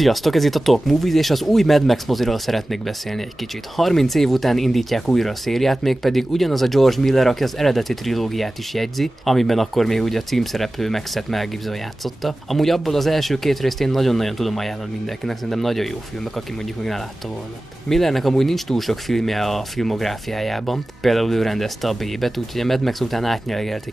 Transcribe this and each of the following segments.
Sziasztok, ez itt a Talk Movies, és az új Mad Max moziról szeretnék beszélni egy kicsit. 30 év után indítják újra a szériát, mégpedig ugyanaz a George Miller, aki az eredeti trilógiát is jegyzi, amiben akkor még ugye a címszereplő Maxet Mel Gibson játszotta. Amúgy abból az első két részt én nagyon-nagyon tudom ajánlani mindenkinek, szerintem nagyon jó filmek, aki mondjuk még ne látta volna. Millernek amúgy nincs túl sok filmje a filmográfiájában, például ő rendezte a B-bet, úgyhogy a Mad Max után átnyelgelt egy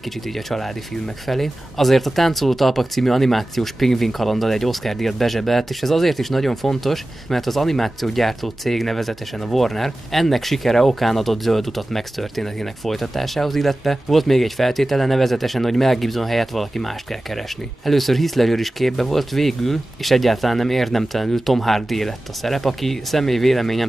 kicsit így a családi filmek felé. Azért a Táncoló Talpak című animációs pingvin kalandal egy Oscar díjat bezsebelt, és ez azért is nagyon fontos, mert az animáció gyártó cég nevezetesen a Warner ennek sikere okán adott zöld utat Max történetének folytatásához, illetve volt még egy feltétele nevezetesen, hogy Mel Gibson helyett valaki mást kell keresni. Először Heath is képbe volt végül, és egyáltalán nem érdemtelenül Tom Hardy lett a szerep, aki személy véleményem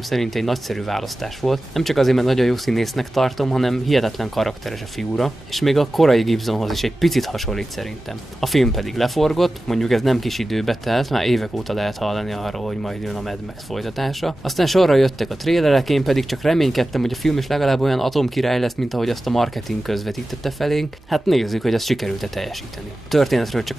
szerint egy nagyszerű választás volt. Nem csak azért, mert nagyon jó színésznek tartom, hanem hihetetlen karakteres a figura, és még a korai Gibsonhoz is egy picit hasonlít szerintem. A film pedig leforgott, mondjuk ez nem kis időbe telt, már évek óta lehet hallani arról, hogy majd jön a Mad Max folytatása. Aztán sorra jöttek a trélerek, én pedig csak reménykedtem, hogy a film is legalább olyan atomkirály lesz, mint ahogy azt a marketing közvetítette felénk. Hát nézzük, hogy ezt sikerült-e teljesíteni. A történetről csak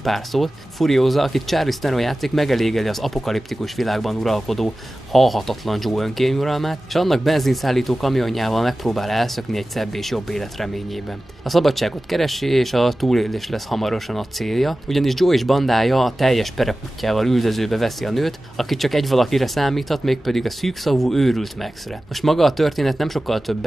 pár szót. Furiosa, akit Charlie Theron játszik, megelégeli az apokaliptikus világban uralkodó halhatatlan Joe önkényuralmát, és annak benzinszállító kamionjával megpróbál elszökni egy szebb és jobb élet reményében. A szabadságot keresi, és a túlélés lesz hamarosan a célja, ugyanis Joe és bandája a teljes pereputjával üldözőbe veszi a nőt, aki csak egy valakire számíthat, mégpedig a szűkszavú őrült Maxre. Most maga a történet nem sokkal több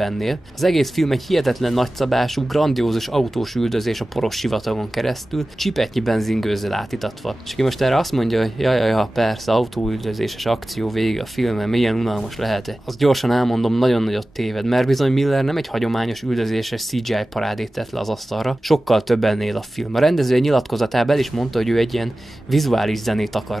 ennél. Az egész film egy hihetetlen nagyszabású, grandiózus autós üldözés a poros sivatagon keresztül, csipetnyi benzingőzzel átítatva. És aki most erre azt mondja, hogy jaj, jaj, ja, persze, autóüldözéses akció vége a filmen, milyen unalmas lehet-e? Az gyorsan elmondom, nagyon nagyot téved, mert bizony Miller nem egy hagyományos üldözéses CGI parádét tett le az asztalra, sokkal több ennél a film. A rendező egy nyilatkozatában el is mondta, hogy ő egy ilyen vizuális zenét akar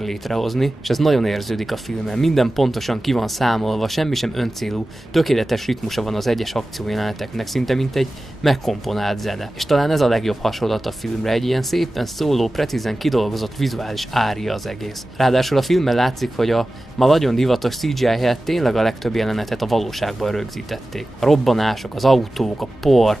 létrehozni, és ez nagyon érződik a filmen. Minden pontosan ki van számolva, semmi sem öncélú, tökéletes ritmusa van az egyes akciójeleneteknek, szinte mint egy megkomponált zene. És talán ez a legjobb hasonlat a filmre, egy ilyen szépen szóló, precízen kidolgozott vizuális ária az egész. Ráadásul a filmben látszik, hogy a ma nagyon divatos CGI helyett tényleg a legtöbb jelenetet a valóságban rögzítették. A robbanások, az autók, a por,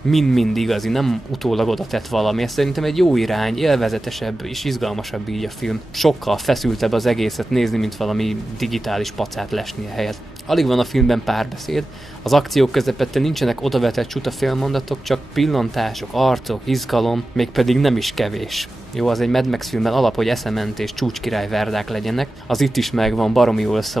mind-mind igazi, nem utólag oda tett valami. Ez szerintem egy jó irány, élvezetesebb és izgalmasabb így a film. Sokkal feszültebb az egészet nézni, mint valami digitális pacát lesni a helyet. Alig van a filmben párbeszéd, az akciók közepette nincsenek odavetett csuta félmondatok, csak pillantások, arcok, izgalom, mégpedig nem is kevés. Jó, az egy Mad Max filmben alap, hogy eszement és csúcskirály verdák legyenek. Az itt is megvan, baromi jól össze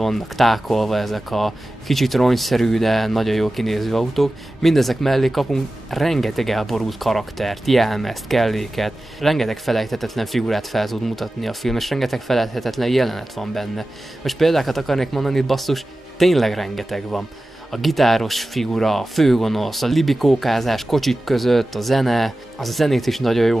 vannak tákolva ezek a kicsit rongyszerű, de nagyon jó kinéző autók. Mindezek mellé kapunk rengeteg elborult karaktert, jelmezt, kelléket, rengeteg felejthetetlen figurát fel tud mutatni a film, és rengeteg felejthetetlen jelenet van benne. Most példákat akarnék mondani, basszus, tényleg rengeteg van a gitáros figura, a főgonosz, a libikókázás kocsik között, a zene, az a zenét is nagyon jó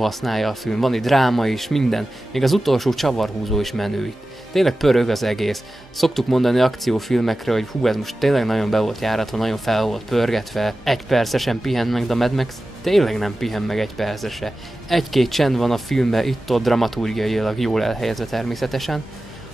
használja a film, van itt dráma is, minden, még az utolsó csavarhúzó is menő itt. Tényleg pörög az egész. Szoktuk mondani akciófilmekre, hogy hú, ez most tényleg nagyon be volt járatva, nagyon fel volt pörgetve, egy percesen pihen meg, de Mad Max tényleg nem pihen meg egy percese. Egy-két csend van a filmben, itt-ott dramaturgiailag jól elhelyezve természetesen,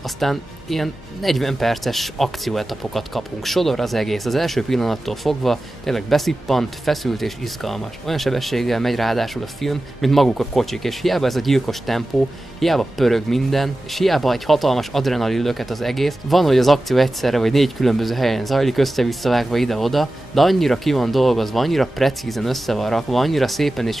aztán ilyen 40 perces akcióetapokat kapunk. Sodor az egész, az első pillanattól fogva tényleg beszippant, feszült és izgalmas. Olyan sebességgel megy ráadásul a film, mint maguk a kocsik, és hiába ez a gyilkos tempó, hiába pörög minden, és hiába egy hatalmas adrenalin löket az egész, van, hogy az akció egyszerre vagy négy különböző helyen zajlik, össze-visszavágva ide-oda, de annyira ki van dolgozva, annyira precízen össze van rakva, annyira szépen és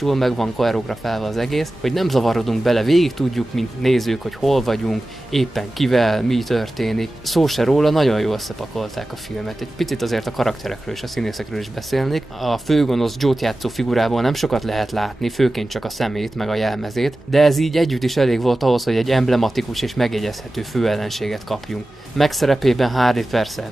jól meg van koreografálva az egész, hogy nem zavarodunk bele, végig tudjuk, mint nézők, hogy hol vagyunk, éppen kivel, mi történik. Szó se róla, nagyon jól összepakolták a filmet. Egy picit azért a karakterekről és a színészekről is beszélnék. A főgonosz joe játszó figurából nem sokat lehet látni, főként csak a szemét, meg a jelmezét, de ez így együtt is elég volt ahhoz, hogy egy emblematikus és megjegyezhető főellenséget kapjunk. Megszerepében Hardy persze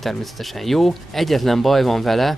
természetesen jó, egyetlen baj van vele,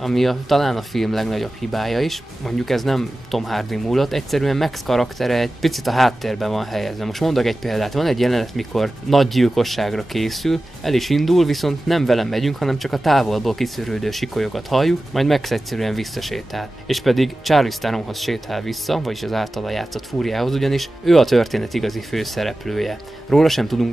ami a, talán a film legnagyobb hibája is. Mondjuk ez nem Tom Hardy múlott, egyszerűen Max karaktere egy picit a háttérben van helyezve. Most mondok egy példát, van egy jelenet, mikor nagy gyilkosságra készül, el is indul, viszont nem velem megyünk, hanem csak a távolból kiszűrődő sikolyokat halljuk, majd Max egyszerűen visszasétál. És pedig Charlie Theronhoz sétál vissza, vagyis az általa játszott fúriához, ugyanis ő a történet igazi főszereplője. Róla sem tudunk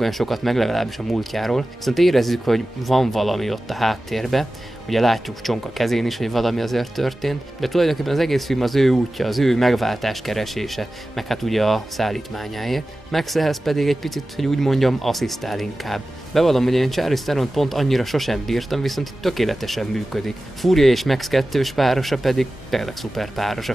olyan sokat meg legalábbis a múltjáról, viszont érezzük, hogy van valami ott a háttérbe, ugye látjuk Csonka kezén is, hogy valami azért történt, de tulajdonképpen az egész film az ő útja, az ő megváltás keresése, meg hát ugye a szállítmányáért. Maxhez pedig egy picit, hogy úgy mondjam, asszisztál inkább. Bevallom, hogy én Charlie Theron pont annyira sosem bírtam, viszont itt tökéletesen működik. Fúria és Max kettős párosa pedig tényleg szuper páros a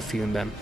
filmben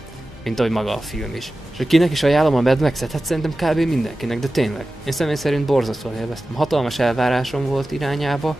mint ahogy maga a film is. És hogy kinek is ajánlom a Mad Max-et? Hát szerintem kb. mindenkinek, de tényleg. Én személy szerint borzasztóan élveztem. Hatalmas elvárásom volt irányába,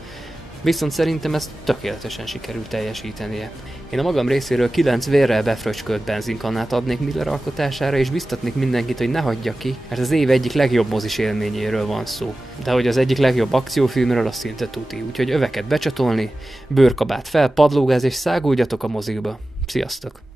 viszont szerintem ezt tökéletesen sikerült teljesítenie. Én a magam részéről 9 vérrel befröcskölt benzinkannát adnék Miller alkotására, és biztatnék mindenkit, hogy ne hagyja ki, mert az év egyik legjobb mozis élményéről van szó. De hogy az egyik legjobb akciófilmről, az szinte tuti, úgyhogy öveket becsatolni, bőrkabát fel, padlógáz és száguljatok a mozikba. Sziasztok!